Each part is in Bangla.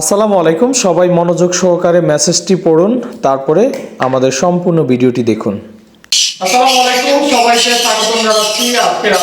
আসসালামু আলাইকুম। সবাই মনোযোগ সহকারে মেসেজটি পড়ুন, তারপরে আমাদের সম্পূর্ণ ভিডিওটি দেখুন।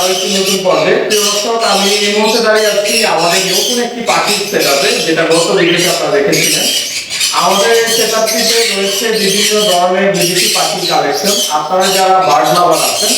আলাইকুম। নতুন পর্বে। দাঁড়িয়ে আছি আমাদের নতুন একটি যেটা আপনারা আমাদের রয়েছে বিভিন্ন ধরনের বিদেশি পাখির কালেকশন আপনারা যারা বার্ড লাভার আছেন,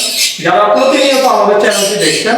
যারা প্রতিনিয়ত আমাদের চ্যানেলটি দেখছেন,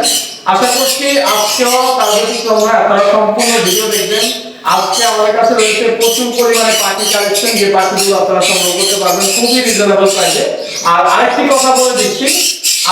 আশা করছি আজকেও তার ব্যতিক্রম আপনারা সম্পূর্ণ ভিডিও দেখবেন। আজকে আমাদের কাছে রয়েছে প্রচুর পরিমাণে পাখি কালেকশন যে পাখিগুলো আপনারা সংগ্রহ করতে পারবেন, খুবই রিজনেবল প্রাইসে আর আরেকটি কথা বলে দিচ্ছি,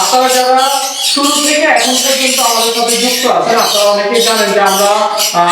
আপনারা যারা শুরু থেকে এখন পর্যন্ত আমাদের সাথে যুক্ত আছেন, আপনারা অনেকেই জানেন যে আমরা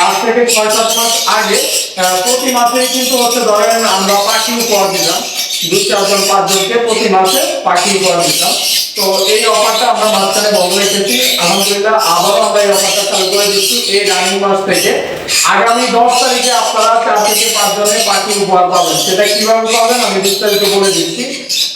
আজ থেকে ছয় সাত মাস আগে প্রতি মাসে কিন্তু হচ্ছে ধরেন আমরা পাখি উপহার দিলাম। দু চারজন পাঁচজনকে প্রতি মাসে পাখি উপহার দিতাম। তো এই অফারটা আমরা মাঝখানে বন্ধ রেখেছি। আলহামদুলিল্লাহ, আবারও আমরা এই অফারটা চালু করে দিচ্ছি এই রানিং মাস থেকে। আগামী দশ তারিখে আপনারা চার থেকে পাঁচ জনের পাখি উপহার পাবেন। সেটা কীভাবে পাবেন আমি বিস্তারিত বলে দিচ্ছি।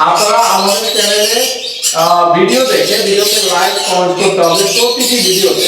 আপনারা আমাদের চ্যানেলে ভিডিও দেখে ভিডিওতে লাইক কমেন্ট করতে হবে। প্রতিটি ভিডিওতে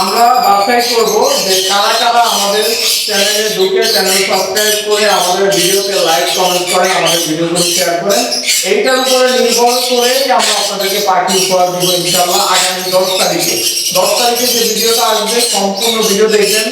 আমরা বাছাই করব যে কারা কারা আমাদের চ্যানেলে ঢুকে চ্যানেল সাবস্ক্রাইব করে আমাদের ভিডিওতে লাইক কমেন্ট করে আমাদের ভিডিওগুলো শেয়ার করেন এইটার উপরে নির্ভর করে আমরা আপনাদেরকে পাখি উপহার দিব ইনশাআল্লাহ আগামী দশ তারিখে। দশ তারিখে যে ভিডিওটা আসবে, সম্পূর্ণ ভিডিও দেখবেন।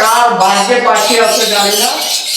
কার বাড়িতে পাখি আছে জানি না,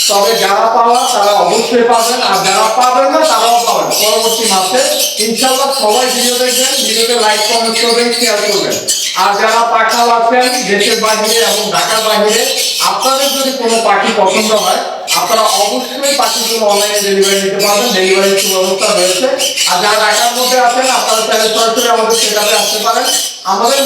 তবে যারা পাওয়া তারা অবশ্যই পাবেন, আর যারা পাবেন না তারাও পাবেন পরবর্তী মাসে। ইনশাআল্লাহ সবাই ভিডিও দেখবেন, ভিডিওতে লাইক কমেন্ট করবেন শেয়ার করবেন। আর যারা পাখাল আছেন দেশের বাইরে এবং ঢাকার বাইরে, আপনাদের যদি কোনো পাখি পছন্দ হয়, আপনারা অবশ্যই পাখিগুলো অনলাইনে ডেলিভারি নিতে পারবেন। ডেলিভারির সুব্যবস্থা রয়েছে। আর যারা ঢাকার মধ্যে আছেন, আপনারা চাইলে সরাসরি আমাদের সেটাতে আসতে পারেন। আমাদের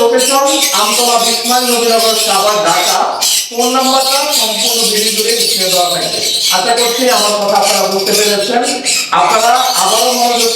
location Amtala Bismail Nabinagar Savar, Dhaka. Phone number সম্পূর্ণ ভিডিও জুড়ে স্ক্রিনে দেওয়া থাকবে। আশা করছি আমার কথা আপনারা বুঝতে পেরেছেন। আপনারা আবারও মনোযোগ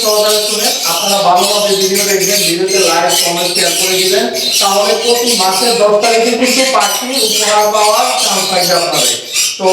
তাহলে প্রতি মাসের দশ তারিখে কিন্তু পাখি উপহার পাওয়ার চান্স থাকবে আপনাদের। তো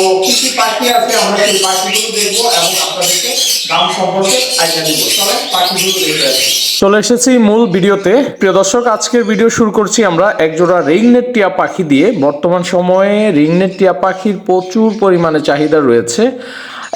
পাখি আছে আমরা সেই পাখিগুলো দেখব এবং আপনাদেরকে দাম সম্পর্কে আইডিয়া দিব। চলেন পাখিগুলো চলে এসেছি মূল ভিডিওতে। প্রিয় দর্শক, আজকের ভিডিও শুরু করছি আমরা একজোড়া রিংনেট টিয়া পাখি দিয়ে। বর্তমান সময়ে রিংনেট টিয়া পাখির প্রচুর পরিমাণে চাহিদা রয়েছে।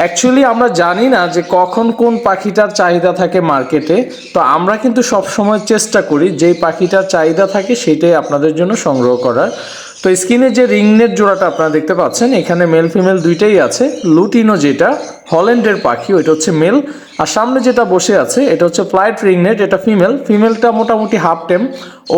অ্যাকচুয়ালি আমরা জানি না যে কখন কোন পাখিটার চাহিদা থাকে মার্কেটে, তো আমরা কিন্তু সব সময় চেষ্টা করি যেই পাখিটার চাহিদা থাকে সেটাই আপনাদের জন্য সংগ্রহ করার। তো স্ক্রিনে যে রিংনেট জোড়াটা আপনারা দেখতে পাচ্ছেন, এখানে মেল ফিমেল দুইটাই আছে। লুটিনো যেটা হল্যান্ডের পাখি, ওইটা হচ্ছে মেল আর সামনে যেটা বসে আছে, এটা হচ্ছে ফ্লাইট রিংনেট এটা ফিমেল ফিমেলটা মোটামুটি হাফ টেম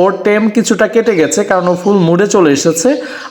ওর টেম কিছুটা কেটে গেছে, কারণ ও ফুল মুডে চলে এসেছে।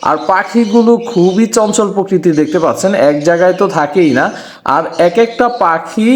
আর পাখিগুলো খুবই চঞ্চল প্রকৃতি দেখতে পাচ্ছেন। এক জায়গায় তো থাকেই না। আর এক একটা পাখি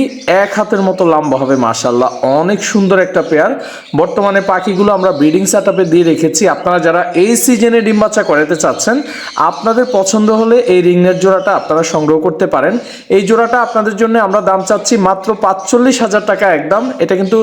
এক হাতের মতো লম্বা হবে মার্শাল্লাহ অনেক সুন্দর একটা পেয়ার বর্তমানে পাখিগুলো আমরা ব্রিডিং সেট দিয়ে রেখেছি। আপনারা যারা এই সিজনে ডিম বাচ্চা করাতে চাচ্ছেন, আপনাদের পছন্দ হলে এই রিংনেট জোড়াটা আপনারা সংগ্রহ করতে পারেন। এই জোড়াটা আপনাদের জন্য আমরা দাম চাচ্ছি মাত্র পাঁচচল্লিশ হাজার টাকা একদম। এটা কিন্তু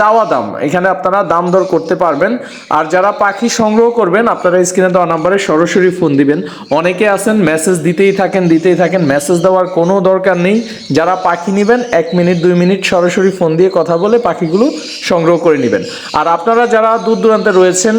চাওয়া দাম। এখানে আপনারা দাম দর করতে পারবেন। আর যারা পাখি সংগ্রহ করবেন, আপনারা স্ক্রিনে দেওয়া নাম্বারে সরাসরি ফোন দিবেন। অনেকে আছেন মেসেজ দিতেই থাকেন দিতেই থাকেন। মেসেজ দেওয়ার কোনো দরকার নেই। যারা পাখি নেবেন, এক মিনিট, দুই মিনিট সরাসরি ফোন দিয়ে কথা বলে পাখিগুলো সংগ্রহ করে নেবেন। আর আপনারা যারা দূর দূরান্তে রয়েছেন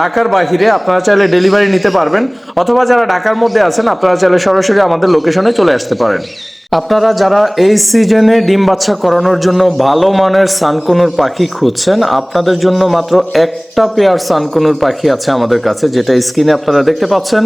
ঢাকার বাহিরে, আপনারা চাইলে ডেলিভারি নিতে পারবেন। অথবা যারা ঢাকার মধ্যে আছেন, আপনারা চাইলে সরাসরি আমাদের লোকেশনে চলে আসতে পারেন। আপনারা যারা এই সিজনে ডিম বাচ্চা করানোর জন্য ভালো মানের সানকুনুর পাখি খুঁজছেন, আপনাদের জন্য মাত্র একটা পেয়ার সানকুনুর পাখি আছে আমাদের কাছে, যেটা স্ক্রিনে আপনারা দেখতে পাচ্ছেন।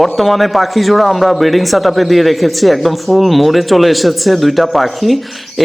বর্তমানে পাখি জোড়া আমরা ব্রিডিং সাটাপে দিয়ে রেখেছি, একদম ফুল মুড়ে চলে এসেছে দুইটা পাখি।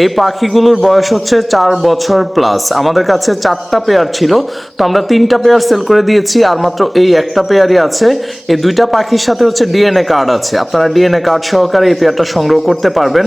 এই পাখিগুলোর বয়স হচ্ছে চার বছর প্লাস আমাদের কাছে চারটা পেয়ার ছিল, তো আমরা তিনটা পেয়ার সেল করে দিয়েছি, আর মাত্র এই একটা পেয়ারই আছে। এই দুইটা পাখির সাথে হচ্ছে ডিএনএ কার্ড আছে। আপনারা ডিএনএ কার্ড সহকারে এই পেয়ারটা সংগ্রহ করতে পারবেন।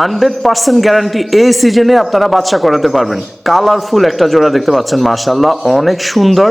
হান্ড্রেড পার্সেন্ট গ্যারান্টি এই সিজনে আপনারা বাচ্চা করাতে পারবেন। কালারফুল একটা জোড়া দেখতে পাচ্ছেন মাশাল্লাহ অনেক সুন্দর।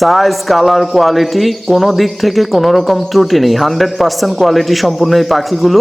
সাইজ, কালার, কোয়ালিটি, কোনো দিক থেকে কোনো রকম ত্রুটি নেই। হান্ড্রেড পার্সেন্ট কোয়ালিটি সম্পূর্ণ এই পাখিগুলো।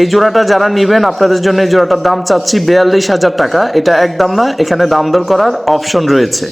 এই জোড়াটা যারা নেবেন, আপনাদের জন্য এই জোড়াটার দাম চাচ্ছি বিয়াল্লিশ হাজার টাকা। এটা একদম না, এখানে দাম দর করার অপশন রয়েছে।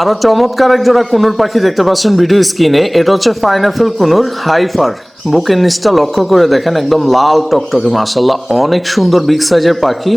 আরও চমৎকার এক জোড়া কুনুর পাখি দেখতে পাচ্ছেন ভিডিও স্ক্রিনে। এটা হচ্ছে ফাইনাফেল কুনুর হাইফার। বুকের নিচটা লক্ষ্য করে দেখেন একদম লাল টকটকে মাসাল্লাহ অনেক সুন্দর বিগ সাইজের পাখি।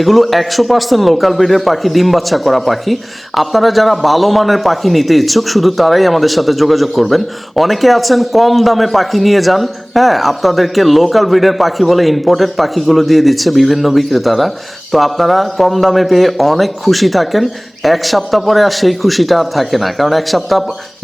এগুলো একশো পার্সেন্ট লোকাল ব্রিডের পাখি, ডিম বাচ্চা করা পাখি। আপনারা যারা ভালো মানের পাখি নিতে ইচ্ছুক, শুধু তারাই আমাদের সাথে যোগাযোগ করবেন। অনেকে আছেন কম দামে পাখি নিয়ে যান। হ্যাঁ আপনাদেরকে লোকাল ব্রিডের পাখি বলে ইম্পোর্টেড পাখিগুলো দিয়ে দিচ্ছে বিভিন্ন বিক্রেতারা। তো আপনারা কম দামে পেয়ে অনেক খুশি থাকেন। এক সপ্তাহ পরে আর সেই খুশিটা আর থাকে না। কারণ এক সপ্তাহ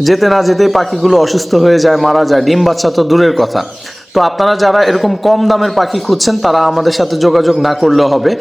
যেতে না যেতেই পাখিগুলো অসুস্থ হয়ে যায়, মারা যায়। ডিম বাচ্চা তো দূরের কথা। তো আপনারা যারা এরকম কম দামের পাখি খুঁজছেন, তারা আমাদের সাথে যোগাযোগ না করলেও হবে।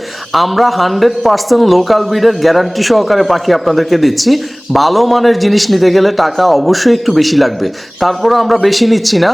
আমরা হান্ড্রেড পার্সেন্ট লোকাল ব্রিডের গ্যারান্টি সহকারে পাখি আপনাদেরকে দিচ্ছি। ভালো মানের জিনিস নিতে গেলে টাকা অবশ্যই একটু বেশি লাগবে। তারপরে আমরা বেশি নিচ্ছি না।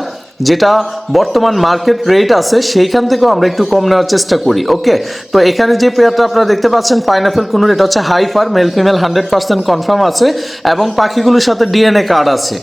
যেটা বর্তমান মার্কেট রেট আছে, সেইখান থেকেও আমরা একটু কম নেওয়ার চেষ্টা করি, ওকে? তো এখানে যে পেয়ারটা আপনারা দেখতে পাচ্ছেন, পাইনাপেল কুনুর, এটা হচ্ছে হাইফার male female hundred percent confirm আছে এবং পাখিগুলোর সাথে ডিএনএ কার্ড আছে।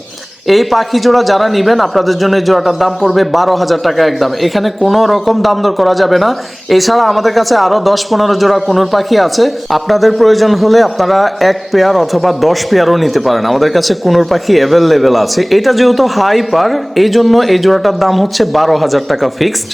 এই পাখি জোড়া যারা নেবেন, আপনাদের জন্য এই জোড়াটার দাম পড়বে বারো হাজার টাকা একদম। এখানে কোনো রকম দাম দর করা যাবে না। এছাড়া আমাদের কাছে আরও দশ পনেরো জোড়া কোনোর পাখি আছে। আপনাদের প্রয়োজন হলে আপনারা এক পেয়ার অথবা দশ পেয়ারও নিতে পারেন। আমাদের কাছে কোনোর পাখি অ্যাভেলেবেল আছে। এটা যেহেতু হাই পার এই জন্য এই জোড়াটার দাম হচ্ছে বারো হাজার টাকা ফিক্সড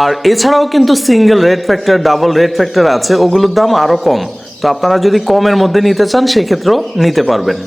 আর এছাড়াও কিন্তু single red factor double red factor আছে। ওগুলোর দাম আরও কম। তো আপনারা যদি কমের মধ্যে নিতে চান, সেক্ষেত্রেও নিতে পারবেন।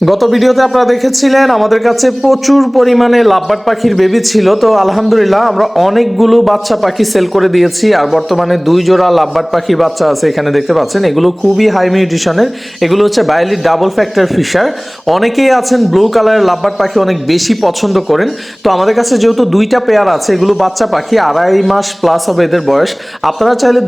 গত ভিডিওতে আপনারা দেখেছিলেন, আমাদের কাছে প্রচুর পরিমাণে লাভবাট পাখির বেবি ছিল। তো আলহামদুলিল্লাহ, আমরা অনেকগুলো বাচ্চা পাখি সেল করে দিয়েছি, আর বর্তমানে দুই জোড়া লাভবাট পাখির বাচ্চা আছে এখানে দেখতে পাচ্ছেন। এগুলো খুবই হাই মিউটিশনের এগুলো হচ্ছে বায়োলি ডাবল ফ্যাক্টর ফিশার অনেকেই আছেন ব্লু কালারের লাভবাট পাখি অনেক বেশি পছন্দ করেন। তো আমাদের কাছে যেহেতু দুইটা পেয়ার আছে, এগুলো বাচ্চা পাখি, আড়াই মাস প্লাস হবে এদের বয়স। আপনারা চাইলে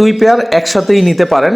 দুই পেয়ার একসাথেই নিতে পারেন।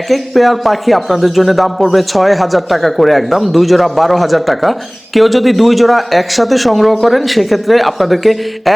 এক এক পেয়ার পাখি আপনাদের জন্য দাম পড়বে ছয় হাজার টাকা করে একদম। দুই জোড়া বারো হাজার টাকা। কেউ যদি দুই জোড়া একসাথে সংগ্রহ করেন, সেক্ষেত্রে আপনাদেরকে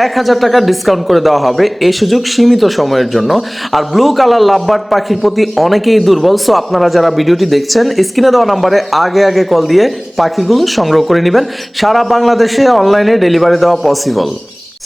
এক হাজার টাকা ডিসকাউন্ট করে দেওয়া হবে এই সুযোগ সীমিত সময়ের জন্য। আর ব্লু কালার লাভবার্ড পাখির প্রতি অনেকেই দুর্বল সো আপনারা যারা ভিডিওটি দেখছেন, স্ক্রিনে দেওয়া নাম্বারে আগে আগে কল দিয়ে পাখিগুলো সংগ্রহ করে নেবেন। সারা বাংলাদেশে অনলাইনে ডেলিভারি দেওয়া পসিবল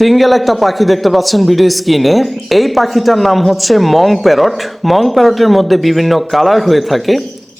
সিঙ্গেল একটা পাখি দেখতে পাচ্ছেন ভিডিও স্ক্রিনে এই পাখিটার নাম হচ্ছে মং প্যারট মং প্যারটের মধ্যে বিভিন্ন কালার হয়ে থাকে।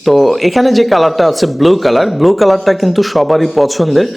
তো এখানে যে কালারটা আছে ব্লু কালার ব্লু কালারটা কিন্তু সবারই পছন্দের।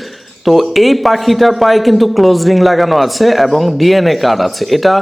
তো এই পাখিটার পায়ে কিন্তু ক্লোজ রিং লাগানো আছে এবং ডিএনএ কার্ড আছে। এটা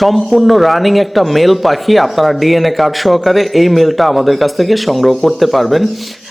সম্পূর্ণ রানিং একটা মেল পাখি, আপনারা ডিএনএ কার্ড সহকারে এই মেলটা আমাদের কাছ থেকে সংগ্রহ করতে পারবেন।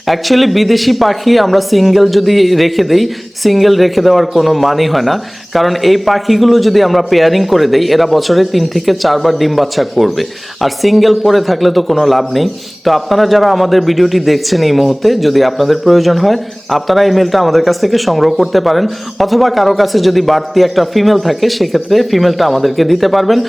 অ্যাকচুয়ালি বিদেশি পাখি আমরা সিঙ্গেল যদি রেখে দেই সিঙ্গেল রেখে দেওয়ার কোনো মানি হয় না। কারণ এই পাখিগুলো যদি আমরা পেয়ারিং করে দেই, এরা বছরে তিন থেকে চারবার ডিম বাচ্চা করবে। আর সিঙ্গেল পরে থাকলে তো কোনো লাভ নেই। তো আপনারা যারা আমাদের ভিডিওটি দেখছেন এই মুহূর্তে, যদি আপনাদের প্রয়োজন হয়, আপনারা এই মেলটা আমাদের কাছ থেকে সংগ্রহ করতে পারেন, অথবা কারও কাছে যদি বাড়তি একটা ফিমেল থাকে, সেক্ষেত্রে ফিমেলটা আমাদেরকে দিতে পারবেন।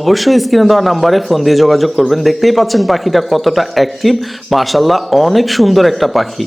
অবশ্যই স্ক্রিনে দেওয়া নাম্বারে ফোন দিয়ে যোগাযোগ করবেন। দেখতেই পাচ্ছেন পাখিটা কতটা অ্যাক্টিভ মার্শাল্লাহ অনেক সুন্দর একটা পাখি।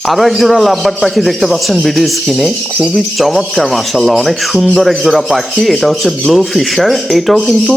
আরও এক জোড়া লাভবার্ড পাখি দেখতে পাচ্ছেন ভিডিও স্ক্রিনে খুবই চমৎকার মার্শাল্লাহ অনেক সুন্দর এক জোড়া পাখি। এটা হচ্ছে ব্লু ফিশার এটাও কিন্তু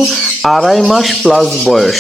আড়াই মাস প্লাস বয়স।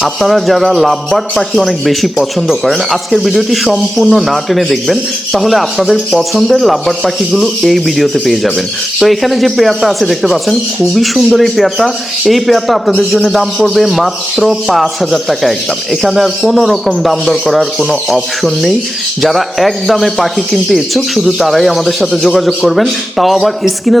আপনারা যারা লাভবার্ড পাখি অনেক বেশি পছন্দ করেন, আজকের ভিডিওটি সম্পূর্ণ না টেনে দেখবেন, তাহলে আপনাদের পছন্দের লাভবার্ড পাখিগুলো এই ভিডিওতে পেয়ে যাবেন। তো এখানে যে পেয়ারটা আছে, দেখতে পাচ্ছেন, খুবই সুন্দর এই পেয়ারটা। এই পেয়ারটা আপনাদের জন্য দাম পড়বে মাত্র পাঁচ হাজার টাকা একদম এখানে আর কোনো রকম দাম দর করার কোনো অপশন নেই। যারা এক দামে পাখি কিনতে ইচ্ছুক, শুধু তারাই আমাদের সাথে যোগাযোগ করবেন। তাও আবার স্ক্রিনে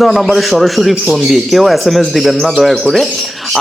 দেওয়া নাম্বারে সরাসরি ফোন দিয়ে কেউ এস দিবেন না, দয়া করে।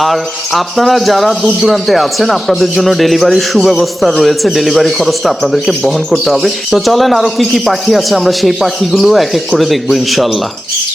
আর আপনারা যারা দূর দূরান্তে আছেন আপনাদের জন্য ডেলিভারির সুব্যবস্থা রয়েছে। ডেলিভারি খরচটা আপনাদেরকে বহন করতে হবে। তো চলেন, আরও কি কি পাখি আছে? আমরা সেই পাখিগুলো এক এক করে দেখব ইনশাল্লাহ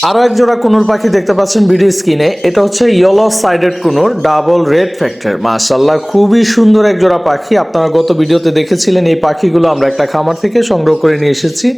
আরও এক জোড়া কুনুর পাখি দেখতে পাচ্ছেন ভিডিও স্ক্রিনে। এটা হচ্ছে yellow sided conure double red factor মাশাল্লাহ খুবই সুন্দর এক জোড়া পাখি। আপনারা গত ভিডিওতে দেখেছিলেন, এই পাখিগুলো আমরা একটা খামার থেকে সংগ্রহ করে নিয়ে এসেছি।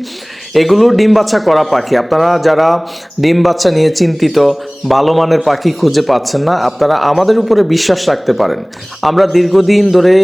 এগুলো ডিম বাচ্চা করা পাখি। আপনারা যারা ডিম বাচ্চা নিয়ে চিন্তিত, ভালো মানের পাখি খুঁজে পাচ্ছেন না, আপনারা আমাদের উপরে বিশ্বাস রাখতে পারেন। আমরা দীর্ঘদিন ধরে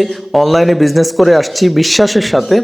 অনলাইনে বিজনেস করে আসছি। বিশ্বাসের সাথে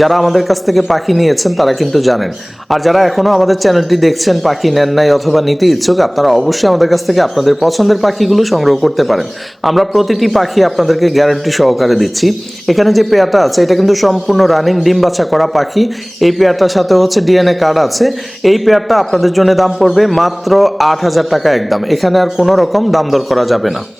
যারা আমাদের কাছ থেকে পাখি নিয়েছেন, তারা কিন্তু জানেন। আর যারা এখনও আমাদের চ্যানেলটি দেখছেন, পাখি নেন নাই অথবা নিতে ইচ্ছুক, আপনারা অবশ্যই আমাদের কাছ থেকে আপনাদের পছন্দের পাখিগুলো সংগ্রহ করতে পারেন। আমরা প্রতিটি পাখি আপনাদেরকে গ্যারান্টি সহকারে দিচ্ছি। এখানে যে পেয়ারটা আছে, এটা কিন্তু সম্পূর্ণ রানিং ডিম বাছা করা পাখি। এই পেয়ারটার সাথে হচ্ছে ডিএনএ কার্ড আছে। এই পেয়ারটা আপনাদের জন্য দাম পড়বে মাত্র আট হাজার টাকা একদম। এখানে আর কোনো রকম দাম দর করা যাবে না।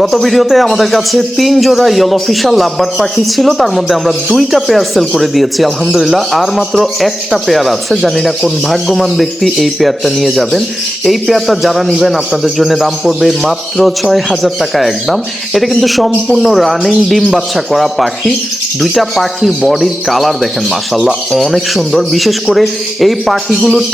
গত ভিডিওতে আমাদের কাছে তিন জোড়া ইয়েলো ফিশার লাভবার্ড পাখি ছিল, তার মধ্যে আমরা দুইটা পেয়ার সেল করে দিয়েছি, আলহামদুলিল্লাহ। আর মাত্র একটা পেয়ার আছে, জানি না কোন ভাগ্যবান ব্যক্তি এই পেয়ারটা নিয়ে যাবেন। এই পেয়ারটা যারা নেবেন, আপনাদের জন্য দাম পড়বে মাত্র ছয় হাজার টাকা একদম। এটা কিন্তু সম্পূর্ণ রানিং ডিম বাচ্চা করা পাখি। দুইটা পাখির বডির কালার দেখেন মাসাল্লাহ অনেক সুন্দর। বিশেষ করে এই পাখিগুলোর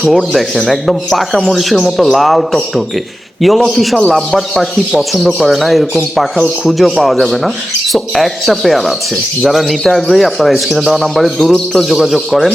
ঠোঁট দেখেন, একদম পাকা মরিচের মতো লাল টকটকে। ইয়েলো ফিশার লাভবার্ড পাখি পছন্দ করে না, এরকম পাখাল খুঁজেও পাওয়া যাবে না। সো একটা পেয়ার আছে। যারা নিতে আগ্রহী, আপনারা স্ক্রিনে দেওয়া নাম্বারে দূরত্ব যোগাযোগ করেন।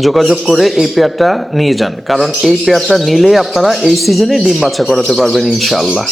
যোগাযোগ করে এই পেয়ারটা নিয়ে যান। কারণ এই পেয়ারটা নিলেই আপনারা এই সিজনে ডিম বাছা করাতে পারবেন, ইনশাআল্লাহ।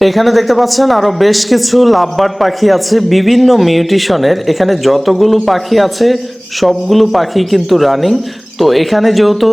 এখানে দেখতে পাচ্ছেন আরও বেশ কিছু লাভবার্ড পাখি আছে, বিভিন্ন মিউটিশনের। এখানে যতগুলো পাখি আছে, সবগুলো পাখি কিন্তু রানিং তো এখানে যেহেতু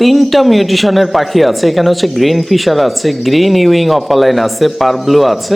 তিনটা মিউটিশনের পাখি আছে, এখানে হচ্ছে গ্রিন ফিশার আছে, গ্রিন ইউইং অপালাইন আছে, পারব্লু আছে।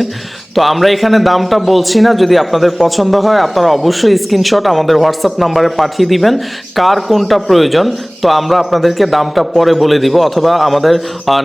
তো আমরা এখানে দামটা বলছি না, যদি আপনাদের পছন্দ হয়, আপনারা অবশ্যই স্ক্রিনশট আমাদের হোয়াটসঅ্যাপ নাম্বারে পাঠিয়ে দিবেন, কার কোনটা প্রয়োজন। তো আমরা আপনাদেরকে দামটা পরে বলে দিব অথবা আমাদের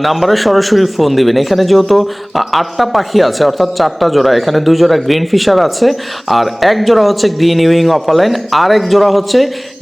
নাম্বারে সরাসরি ফোন দিবেন। এখানে যেহেতু আটটা পাখি আছে, অর্থাৎ চারটা জোড়া, এখানে দুই জোড়া গ্রিন ফিশার আছে, আর এক জোড়া হচ্ছে গ্রিন ইউইং অপালাইন, আর এক জোড়া হচ্ছে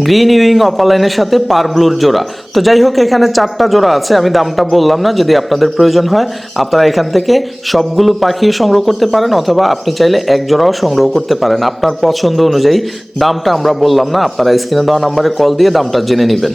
গ্রিন ইউইং অপালাইনের সাথে পারব্লুর জোড়া। তো যাই হোক, এখানে চারটা জোড়া আছে, আমি দামটা বললাম না, যদি আপনাদের প্রয়োজন হয়, আপনারা এখান থেকে সবগুলো পাখি সংগ্রহ করতে পারেন, অথবা আপনি চাইলে এক জোড়াও সংগ্রহ করতে পারেন। আপনার পছন্দ অনুযায়ী দামটা আমরা বললাম না, আপনারা স্ক্রিনে দেওয়া নাম্বারে কল দিয়ে দামটা জেনে নেবেন।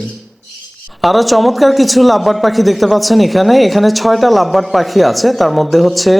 আরও চমৎকার কিছু লাভবার্ড পাখি দেখতে পাচ্ছেন এখানে। এখানে ছয়টা লাভবার্ড পাখি আছে। তার মধ্যে হচ্ছে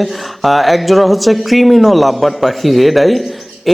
এক জোড়া হচ্ছে ক্রিমিনো লাভবার্ড পাখি, রেড আই।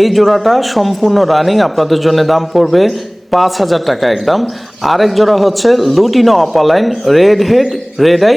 এই জোড়াটা সম্পূর্ণ রানিং, আপনাদের জন্য দাম পড়বে পাঁচ হাজার টাকা একদম। আরেক জোড়া হচ্ছে lutino opaline, red head, red eye,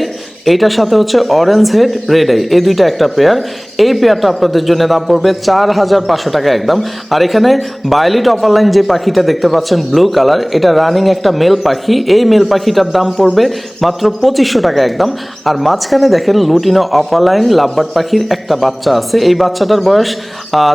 এইটার সাথে হচ্ছে অরেঞ্জ হেড, রেড আই। এই দুইটা একটা পেয়ার। এই পেয়ারটা আপনাদের জন্য দাম পড়বে চার হাজার পাঁচশো টাকা একদম। আর এখানে বায়োলিট অপারলাইন যে পাখিটা দেখতে পাচ্ছেন, ব্লু কালার, এটা রানিং একটা মেল পাখি। এই মেল পাখিটার দাম পড়বে মাত্র পঁচিশশো টাকা একদম। আর মাঝখানে দেখেন লুটিনো অপারলাইন লাভবার্ড পাখির একটা বাচ্চা আছে। এই বাচ্চাটার বয়স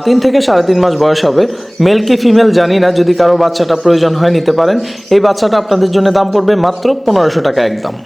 তিন থেকে সাড়ে তিন মাস বয়স হবে। মেল কি ফিমেল জানি না, যদি কারও বাচ্চাটা প্রয়োজন হয় নিতে পারেন। এই বাচ্চাটা আপনাদের জন্য দাম পড়বে মাত্র পনেরোশো টাকা একদম।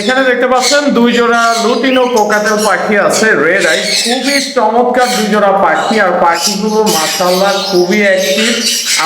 এখানে দেখতে পাচ্ছেন, দুই জোড়া লুটিনো কোকাতেল পাখি আছে রেড আই খুবই চমৎকার দুই জোড়া পাখি, আর পাখিগুলো মাসাল্লাহ খুবই অ্যাক্টিভ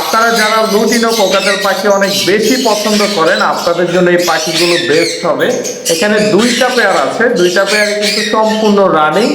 আপনারা যারা লুটিনো কোকাটেল পাখি অনেক বেশি পছন্দ করেন, আপনাদের জন্য এই পাখিগুলো বেস্ট হবে। এখানে দুইটা পেয়ার আছে। দুইটা পেয়ার কিন্তু সম্পূর্ণ রানিং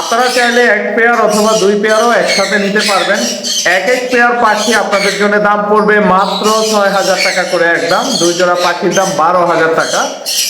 আপনারা চাইলে এক পেয়ার অথবা দুই পেয়ারও একসাথে নিতে পারবেন। এক এক পেয়ার পাখি আপনাদের জন্য দাম পড়বে মাত্র ছয় হাজার টাকা করে একদম দুই জোড়া পাখির দাম বারো হাজার টাকা।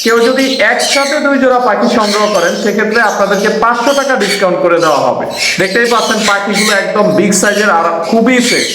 কেউ যদি একসাথে দুই জোড়া পাখি সংগ্রহ করেন, সেক্ষেত্রে আপনাদেরকে পাঁচশো টাকা ডিসকাউন্ট করে দেওয়া হবে। দেখতেই পাচ্ছেন পাখিগুলো একদম বিগ সাইজের আর খুবই ফ্রেশ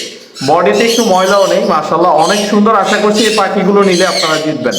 বডিতে একটু ময়লাও নেই মাসাল্লাহ অনেক সুন্দর আশা করছি এই পাখিগুলো নিলে আপনারা জিতবেন।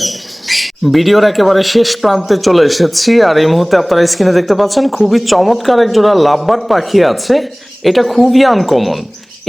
ভিডিওর একেবারে শেষ প্রান্তে চলে এসেছি, আর এই মুহূর্তে আপনারা স্ক্রিনে দেখতে পাচ্ছেন, খুবই চমৎকার এক জোড়া লাভবার্ড পাখি আছে। এটা খুবই আনকমন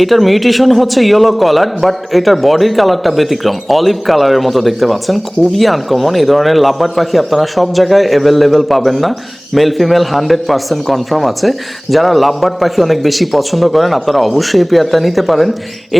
এটার মিউটেশন হচ্ছে ইয়েলো কালার বাট এটার বডির কালারটা ব্যতিক্রম। অলিভ কালারের মতো দেখতে পাচ্ছেন, খুবই আনকমন এই ধরনের লাভবার্ড পাখি আপনারা সব জায়গায় অ্যাভেলেবেল পাবেন না। Male female hundred percent confirm আছে। যারা লাভবার্ড পাখি অনেক বেশি পছন্দ করেন, আপনারা অবশ্যই এই পেয়ারটা নিতে পারেন।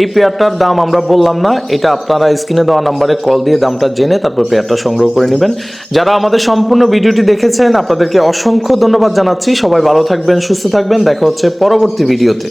এই পেয়ারটার দাম আমরা বললাম না, এটা আপনারা স্ক্রিনে দেওয়া নাম্বারে কল দিয়ে দামটা জেনে তারপর পেয়ারটা সংগ্রহ করে নেবেন। যারা আমাদের সম্পূর্ণ ভিডিওটি দেখেছেন, আপনাদেরকে অসংখ্য ধন্যবাদ জানাচ্ছি। সবাই ভালো থাকবেন, সুস্থ থাকবেন। দেখা হচ্ছে পরবর্তী ভিডিওতে।